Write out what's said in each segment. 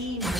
Team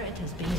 Has been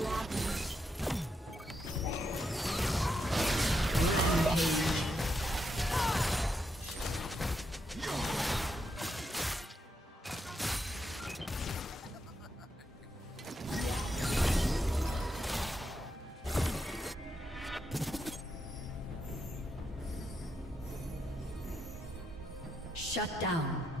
Shut down.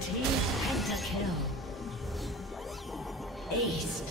Team's Pentakill. Ace.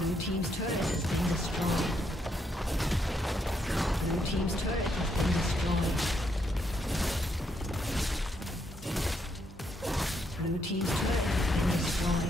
Blue Team's turret has been destroyed. Blue team's turret has been destroyed. Blue team's turret has been destroyed.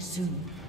Soon.